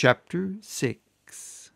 Chapter 6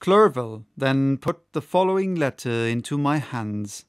Clerval then put the following letter into my hands.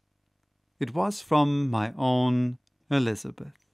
It was from my own Elizabeth.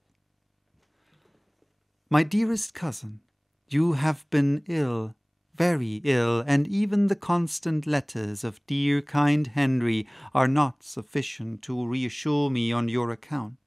My dearest cousin, you have been ill, very ill, and even the constant letters of dear kind Henry are not sufficient to reassure me on your account.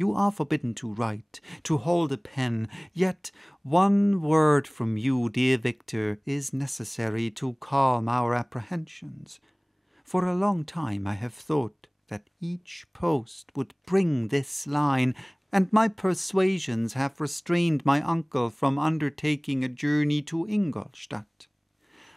You are forbidden to write, to hold a pen, yet one word from you, dear Victor, is necessary to calm our apprehensions. For a long time I have thought that each post would bring this line, and my persuasions have restrained my uncle from undertaking a journey to Ingolstadt.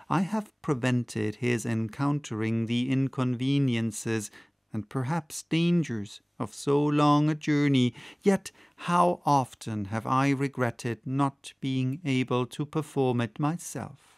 I have prevented his encountering the inconveniences and perhaps dangers of so long a journey, yet how often have I regretted not being able to perform it myself.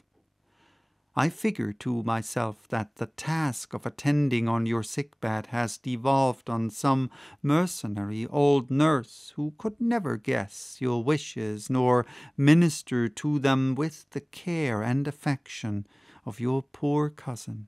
I figure to myself that the task of attending on your sick bed has devolved on some mercenary old nurse who could never guess your wishes nor minister to them with the care and affection of your poor cousin.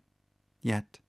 Yet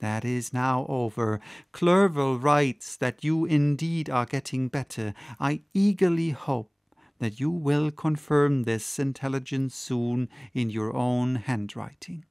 that is now over. Clerval writes that you indeed are getting better. I eagerly hope that you will confirm this intelligence soon in your own handwriting.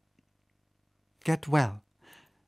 Get well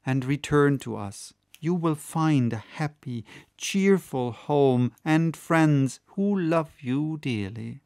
and return to us. You will find a happy, cheerful home and friends who love you dearly.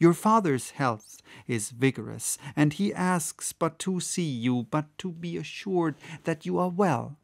Your father's health is vigorous, and he asks but to see you, but to be assured that you are well,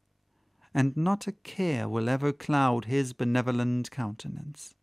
and not a care will ever cloud his benevolent countenance.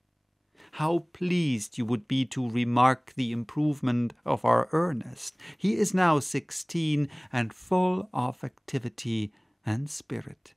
How pleased you would be to remark the improvement of our Ernest. He is now sixteen, and full of activity and spirit.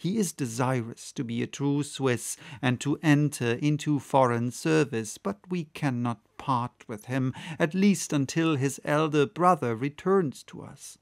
He is desirous to be a true Swiss and to enter into foreign service, but we cannot part with him, at least until his elder brother returns to us.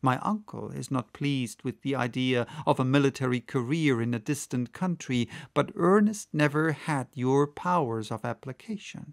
My uncle is not pleased with the idea of a military career in a distant country, but Ernest never had your powers of application.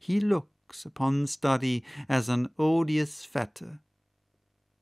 He looks upon study as an odious fetter,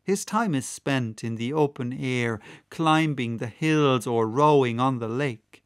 his time is spent in the open air, climbing the hills or rowing on the lake.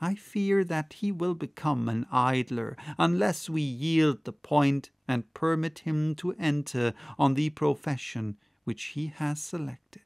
I fear that he will become an idler unless we yield the point and permit him to enter on the profession which he has selected.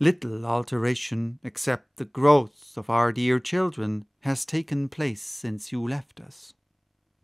Little alteration, except the growth of our dear children, has taken place since you left us.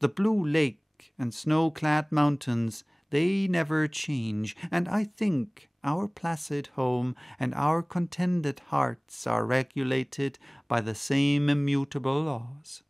The blue lake and snow clad mountains they never change, and I think our placid home and our contented hearts are regulated by the same immutable laws.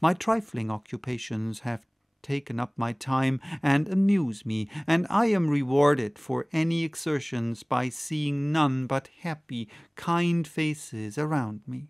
My trifling occupations have taken up my time and amuse me, and I am rewarded for any exertions by seeing none but happy, kind faces around me.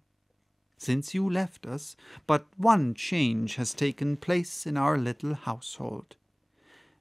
Since you left us, but one change has taken place in our little household.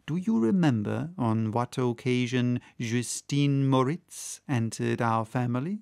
Do you remember on what occasion Justine Moritz entered our family?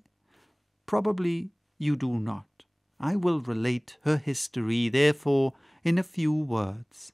Probably you do not. I will relate her history, therefore, in a few words.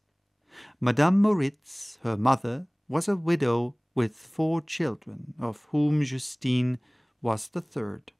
Madame Moritz, her mother, was a widow with four children, of whom Justine was the third.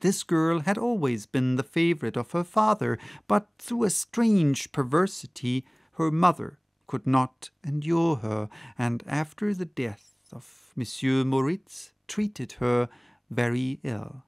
This girl had always been the favorite of her father, but through a strange perversity, her mother could not endure her, and after the death of Monsieur Moritz, treated her very ill.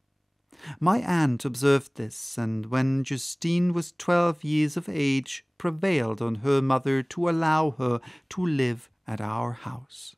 My aunt observed this, and when Justine was twelve years of age, prevailed on her mother to allow her to live at our house.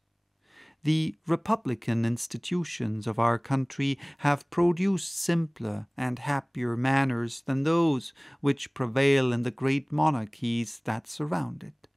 The republican institutions of our country have produced simpler and happier manners than those which prevail in the great monarchies that surround it.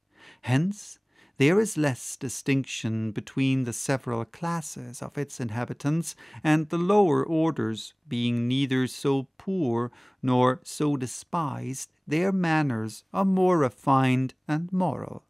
Hence, there is less distinction between the several classes of its inhabitants, and the lower orders, being neither so poor nor so despised, their manners are more refined and moral.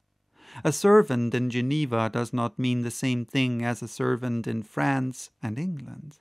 A servant in Geneva does not mean the same thing as a servant in France and England.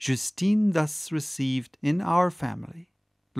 Justine thus received in our family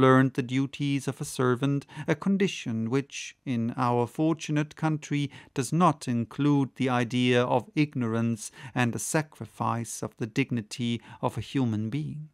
learned the duties of a servant, a condition which, in our fortunate country, does not include the idea of ignorance and a sacrifice of the dignity of a human being.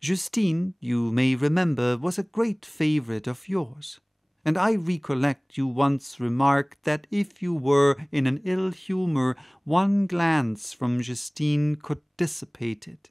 Justine, you may remember, was a great favourite of yours and I recollect you once remarked that if you were in an ill humour, one glance from Justine could dissipate it.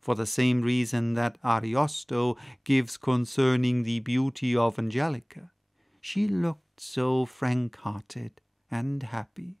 For the same reason that Ariosto gives concerning the beauty of Angelica, she looked so frank hearted and happy.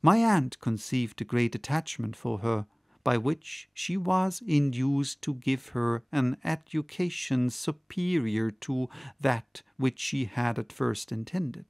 My aunt conceived a great attachment for her, by which she was induced to give her an education superior to that which she had at first intended.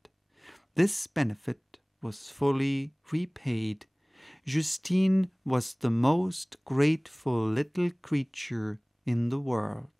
This benefit was fully repaid. Justine was the most grateful little creature in the world.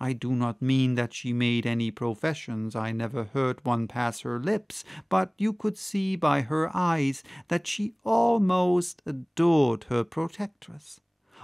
I do not mean that she made any professions, I never heard one pass her lips, but you could see by her eyes that she almost adored her protectress.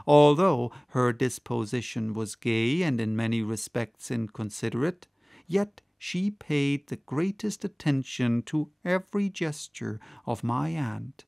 Although her disposition was gay and in many respects inconsiderate, yet she paid the greatest attention to every gesture of my aunt.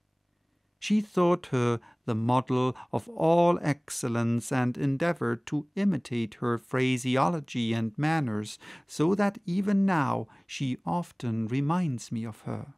She thought her the model of all excellence and endeavored to imitate her phraseology and manners, so that even now she often reminds me of her.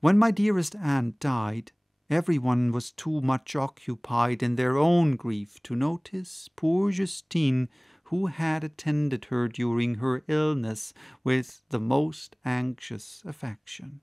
When my dearest aunt died, every one was too much occupied in their own grief to notice poor Justine, who had attended her during her illness with the most anxious affection.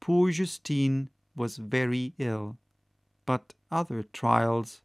Poor Justine was very ill, but other trials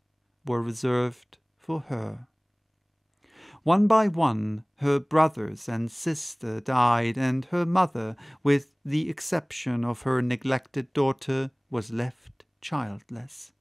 were reserved for her. One by one her brothers and sister died, and her mother, with the exception of her neglected daughter, was left childless.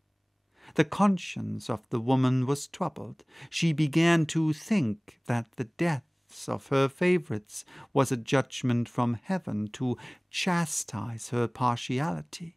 The conscience of the woman was troubled. She began to think that the deaths of her favourites was a judgment from heaven to chastise her partiality.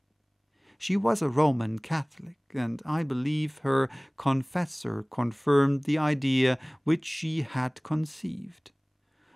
She was a Roman Catholic, and I believe her confessor confirmed the idea which she had conceived.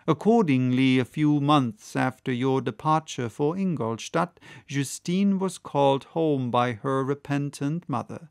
Accordingly, a few months after your departure for Ingolstadt, Justine was called home by her repentant mother.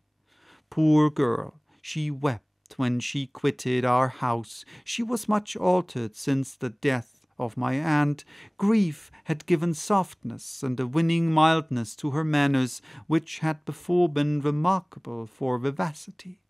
Poor girl, she wept when she quitted our house. She was much altered since the death of my aunt, grief had given softness and a winning mildness to her manners which had before been remarkable for vivacity.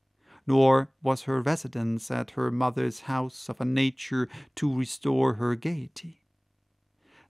Nor was her residence at her mother's house of a nature to restore her gaiety.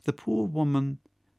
The poor woman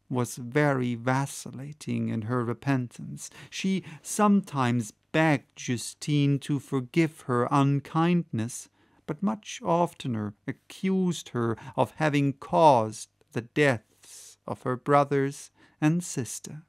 was very vacillating in her repentance. She sometimes begged Justine to forgive her unkindness, but much oftener accused her of having caused the deaths of her brothers and sister.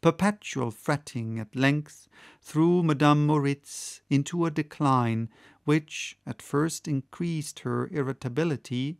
Perpetual fretting at length threw Madame Moritz into a decline which at first increased her irritability,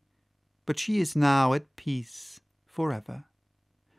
but she is now at peace for ever.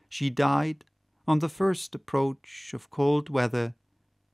She died on the first approach of cold weather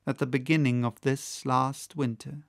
at the beginning of this last winter.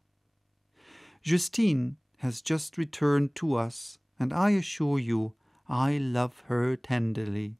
Justine has just returned to us, and I assure you I love her tenderly.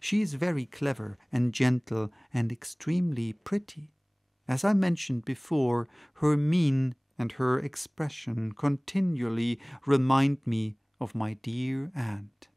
She is very clever and gentle and extremely pretty. As I mentioned before, her mien and her expression continually remind me of my dear aunt.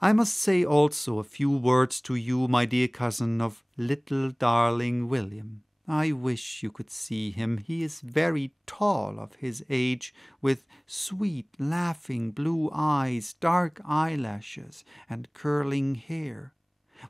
I must say also a few words to you, my dear cousin, of little darling William. I wish you could see him. He is very tall of his age, with sweet, laughing blue eyes, dark eyelashes, and curling hair.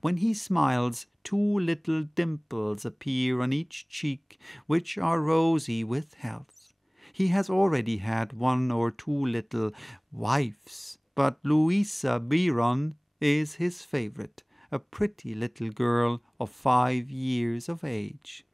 When he smiles, two little dimples appear on each cheek, which are rosy with health. He has already had one or two little wives, but Louisa Biron is his favourite, a pretty little girl of five years of age.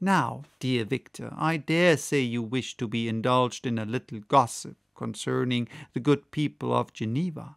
Now, dear Victor, I dare say you wish to be indulged in a little gossip concerning the good people of Geneva.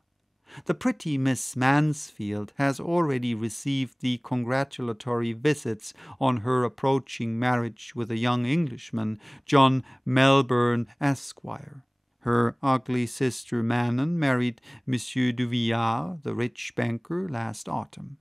The pretty Miss Mansfield has already received the congratulatory visits on her approaching marriage with a young Englishman, John Melbourne, Esquire. Her ugly sister Manon married Monsieur Duvillard, the rich banker, last autumn.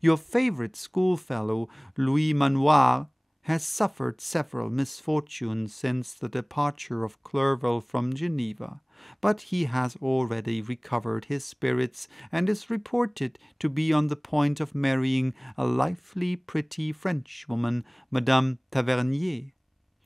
Your favorite schoolfellow, Louis Manoir, has suffered several misfortunes since the departure of Clerval from Geneva, but he has already recovered his spirits and is reported to be on the point of marrying a lively, pretty Frenchwoman, Madame Tavernier.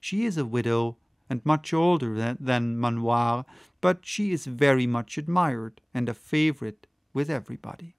She is a widow and much older than, than Manoir, but she is very much admired and a favorite with everybody.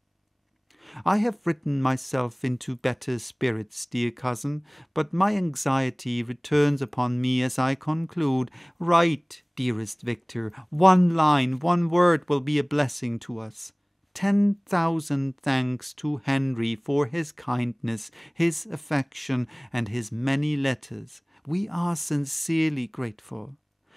I have written myself into better spirits, dear cousin, but my anxiety returns upon me as I conclude. Write, dearest Victor, one line, one word will be a blessing to us. Ten thousand thanks to Henry for his kindness, his affection, and his many letters. We are sincerely grateful.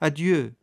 Adieu,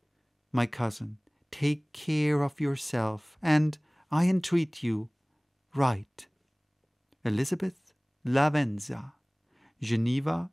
my cousin. Take care of yourself, and I entreat you, write. Elizabeth Lavenza, Geneva,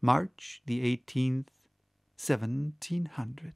March the 18th, 1700.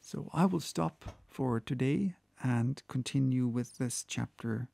So I will stop for today and continue with this chapter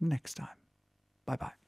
next time. Bye bye.